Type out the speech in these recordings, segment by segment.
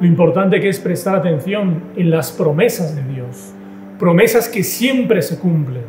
lo importante que es prestar atención en las promesas de Dios, promesas que siempre se cumplen.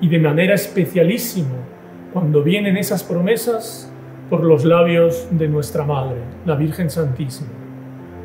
Y de manera especialísima, cuando vienen esas promesas por los labios de nuestra Madre, la Virgen Santísima.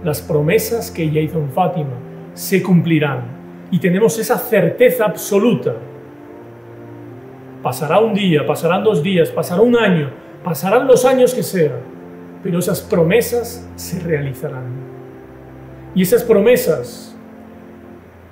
Las promesas que ella hizo en Fátima se cumplirán y tenemos esa certeza absoluta. Pasará un día, pasarán dos días, pasará un año, pasarán los años que sean, pero esas promesas se realizarán. Y esas promesas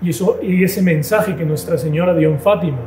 y, ese mensaje que Nuestra Señora dio en Fátima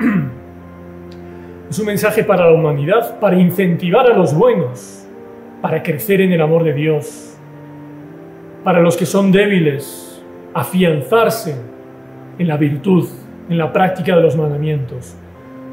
es un mensaje para la humanidad, para incentivar a los buenos, para crecer en el amor de Dios, para los que son débiles, afianzarse en la virtud, en la práctica de los mandamientos.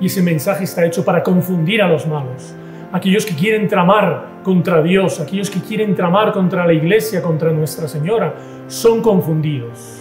Y ese mensaje está hecho para confundir a los malos, aquellos que quieren tramar contra Dios, aquellos que quieren tramar contra la Iglesia, contra Nuestra Señora, son confundidos.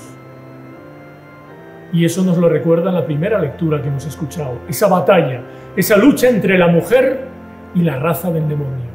Y eso nos lo recuerda la primera lectura que hemos escuchado, esa batalla, esa lucha entre la mujer y la raza del demonio.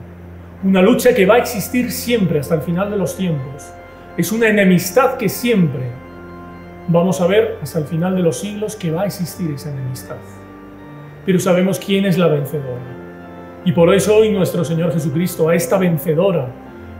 Una lucha que va a existir siempre hasta el final de los tiempos. Es una enemistad que siempre vamos a ver hasta el final de los siglos que va a existir esa enemistad. Pero sabemos quién es la vencedora. Y por eso hoy nuestro Señor Jesucristo a esta vencedora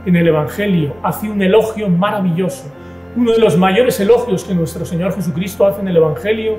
en el Evangelio hace un elogio maravilloso, uno de los mayores elogios que nuestro Señor Jesucristo hace en el Evangelio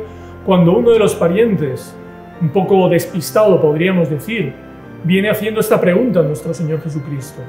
cuando uno de los parientes, un poco despistado podríamos decir, viene haciendo esta pregunta a nuestro Señor Jesucristo.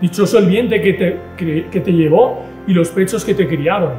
Dichoso el vientre que te, que te llevó y los pechos que te criaron.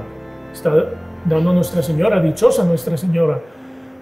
Está dando Nuestra Señora, dichosa Nuestra Señora,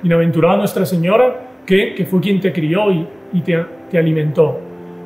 bienaventurada Nuestra Señora que, fue quien te crió y, te, alimentó.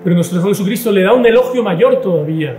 Pero nuestro Jesucristo le da un elogio mayor todavía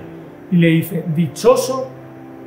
y le dice, dichoso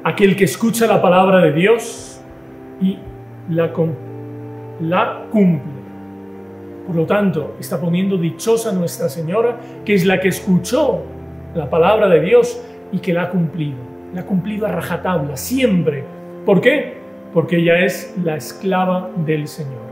aquel que escucha la palabra de Dios y la, la cumple. Por lo tanto, está poniendo dichosa Nuestra Señora, que es la que escuchó la palabra de Dios y que la ha cumplido. La ha cumplido a rajatabla, siempre. ¿Por qué? Porque ella es la esclava del Señor.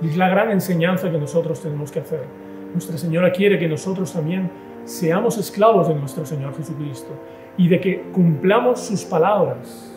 Y es la gran enseñanza que nosotros tenemos que hacer. Nuestra Señora quiere que nosotros también seamos esclavos de nuestro Señor Jesucristo y de que cumplamos sus palabras.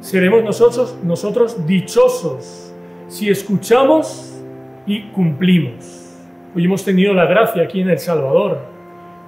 Seremos nosotros, nosotros dichosos si escuchamos y cumplimos. Hoy hemos tenido la gracia aquí en El Salvador.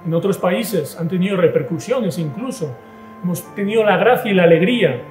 En otros países han tenido repercusiones incluso. Hemos tenido la gracia y la alegría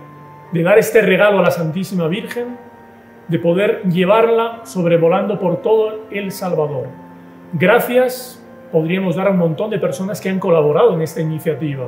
de dar este regalo a la Santísima Virgen de poder llevarla sobrevolando por todo El Salvador. Gracias podríamos dar a un montón de personas que han colaborado en esta iniciativa,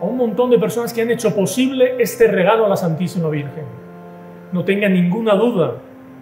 a un montón de personas que han hecho posible este regalo a la Santísima Virgen. No tengan ninguna duda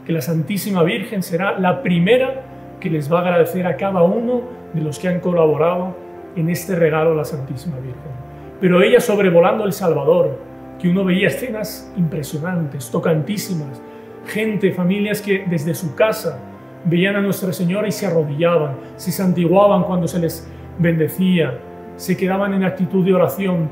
que la Santísima Virgen será la primera que les va a agradecer a cada uno de los que han colaborado en este regalo a la Santísima Virgen. Pero ella sobrevolando El Salvador, que uno veía escenas impresionantes, tocantísimas, gente, familias que desde su casa veían a Nuestra Señora y se arrodillaban, se santiguaban cuando se les bendecía, se quedaban en actitud de oración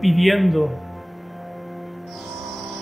pidiendo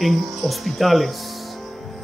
en hospitales,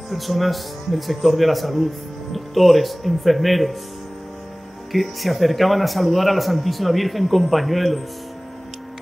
personas del sector de la salud, doctores, enfermeros, que se acercaban a saludar a la Santísima Virgen con pañuelos,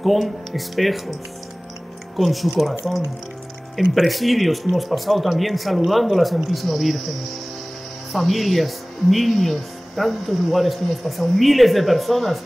con espejos, con su corazón, en presidios que hemos pasado también saludando a la Santísima Virgen, familias, niños, tantos lugares que hemos pasado, miles de personas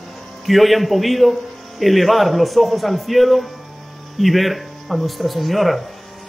que hoy han podido elevar los ojos al cielo y ver a Nuestra Señora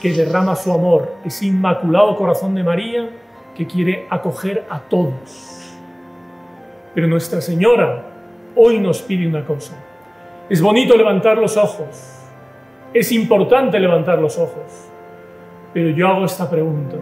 que derrama su amor, ese inmaculado corazón de María que quiere acoger a todos. Pero Nuestra Señora hoy nos pide una cosa. Es bonito levantar los ojos, es importante levantar los ojos, pero yo hago esta pregunta.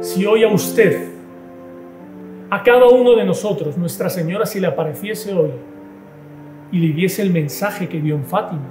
Si hoy a usted, a cada uno de nosotros, Nuestra Señora, si le apareciese hoy y le diese el mensaje que dio en Fátima,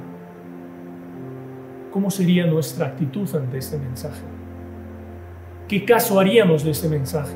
¿cómo sería nuestra actitud ante este mensaje? ¿Qué caso haríamos de este mensaje?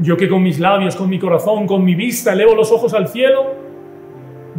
Yo que con mis labios, con mi corazón, con mi vista elevo los ojos al cielo,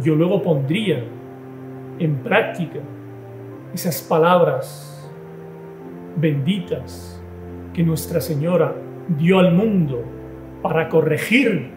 yo luego pondría en práctica esas palabras benditas que Nuestra Señora dio al mundo para corregir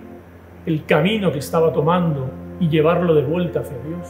el camino que estaba tomando y llevarlo de vuelta hacia Dios.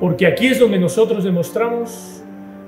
porque aquí es donde nosotros demostramos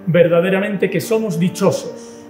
verdaderamente que somos dichosos.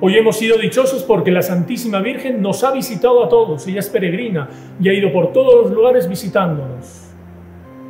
Hoy hemos sido dichosos porque la Santísima Virgen nos ha visitado a todos, ella es peregrina y ha ido por todos los lugares visitándonos.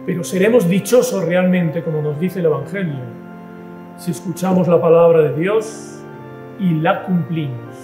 Pero seremos dichosos realmente, como nos dice el Evangelio, si escuchamos la palabra de Dios y la cumplimos.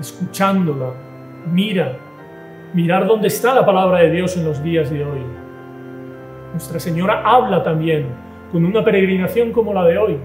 Escuchándola, mira, mirar dónde está la palabra de Dios en los días de hoy. Nuestra Señora habla también con una peregrinación como la de hoy.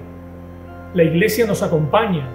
La iglesia nos acompaña.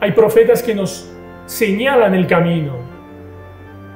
Hay profetas que nos señalan el camino.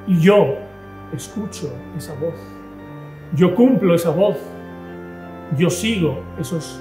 Y yo escucho esa voz. Yo cumplo esa voz. Yo sigo esos,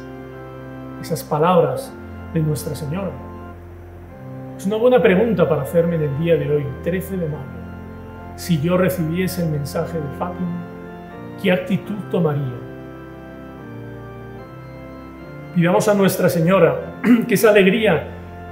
esas palabras de Nuestra Señora. Es una buena pregunta para hacerme en el día de hoy, 13 de mayo. Si yo recibiese el mensaje de Fátima, ¿qué actitud tomaría? Pidamos a Nuestra Señora que esa alegría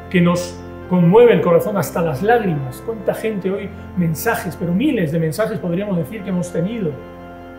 que nos conmueve el corazón hasta las lágrimas. ¿Cuánta gente hoy? Mensajes, pero miles de mensajes podríamos decir que hemos tenido,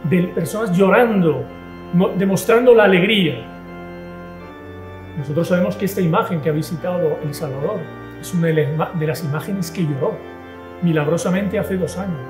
de personas llorando, demostrando la alegría. Nosotros sabemos que esta imagen que ha visitado El Salvador es una de las imágenes que lloró milagrosamente hace dos años.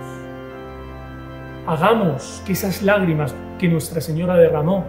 Hagamos que esas lágrimas que Nuestra Señora derramó,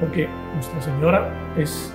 porque Nuestra Señora es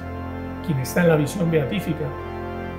quien está en la visión beatífica,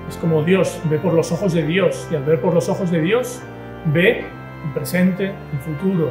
es como Dios, ve por los ojos de Dios, y al ver por los ojos de Dios, ve el presente, el futuro.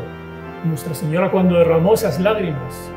Nuestra Señora cuando derramó esas lágrimas,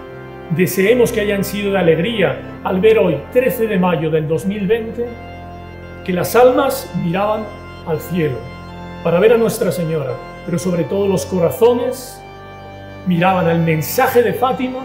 deseemos que hayan sido de alegría al ver hoy, 13 de mayo del 2020, que las almas miraban al cielo para ver a Nuestra Señora, pero sobre todo los corazones miraban al mensaje de Fátima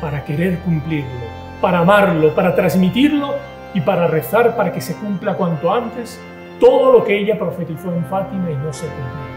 para querer cumplirlo, para amarlo, para transmitirlo y para rezar para que se cumpla cuanto antes todo lo que ella profetizó en Fátima y no se cumplió.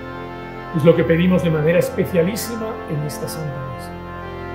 Es lo que pedimos de manera especialísima en esta Santa Misa.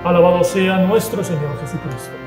Alabado sea nuestro Señor Jesucristo.